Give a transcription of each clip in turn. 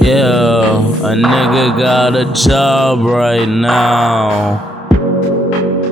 Yeah, a nigga got a job right now.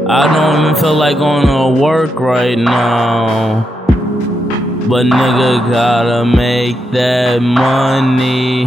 I don't even feel like going to work right now. But nigga gotta make that money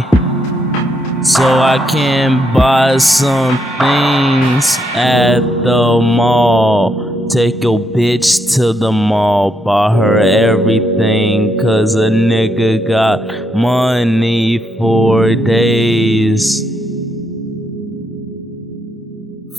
so I can buy some things at the mall. Take your bitch to the mall, buy her everything, cause a nigga got money for days.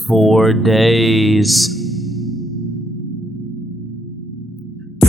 Four days.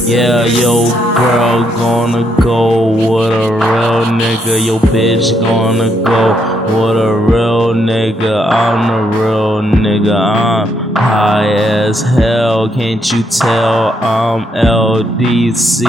Yeah, yo girl gonna go with a real nigga. Yo bitch gonna go with a real nigga. I'm the real nigga. I'm high as hell. Can't you tell I'm LDC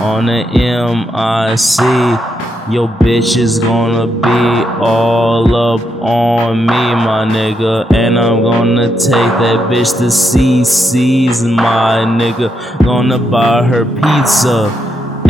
on the MIC? Your bitch is gonna be all up on me, my nigga. And I'm gonna take that bitch to CC's, my nigga. Gonna buy her pizza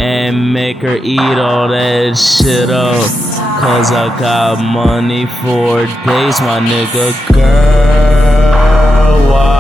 and make her eat all that shit up. Cause I got money for days, my nigga. Girl, why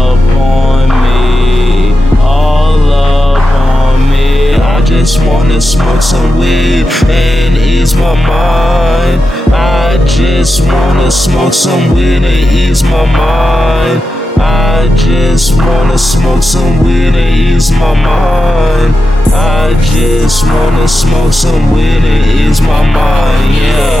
just wanna smoke some weed and ease my mind. I just wanna smoke some weed and ease my mind. I just wanna smoke some weed and ease my mind. I just wanna smoke some weed and ease my mind, yeah.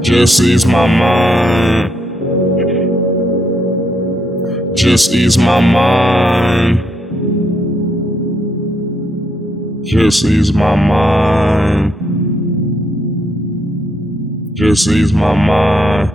Just ease my mind. Just ease my mind. Just ease my mind. Just ease my mind.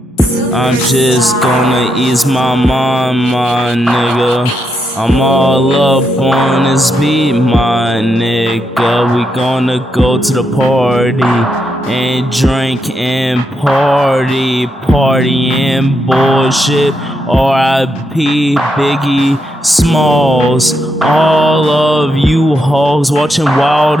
I'm just gonna ease my mind, my nigga. I'm all up on this beat, my nigga. We gonna go to the party and drink and party, party and bullshit. R.I.P. Biggie Smalls. All of you hogs watching Wild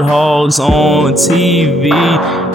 Hogs on TV.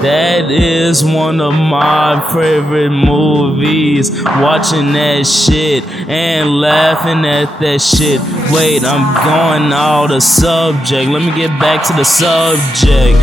That is one of my favorite movies. Watching that shit and laughing at that shit. Wait, I'm going out of subject. Let me get back to the subject.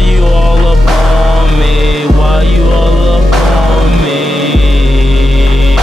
You all up on me? Why you all up on me?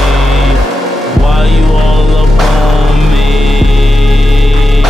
Why you all up on me?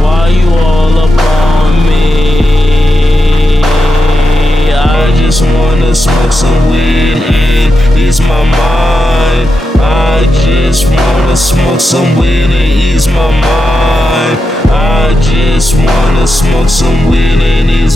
Why you all up on me? I just wanna smoke some weed and ease my mind. I just wanna smoke some weed and ease my mind. I just wanna smoke some weed and ease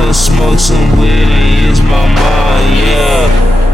wanna smoke some weed and ease my mind, yeah.